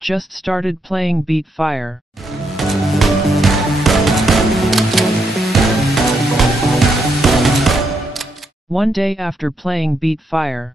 Just started playing Beat Fire. One day after playing Beat Fire.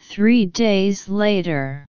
Three days later.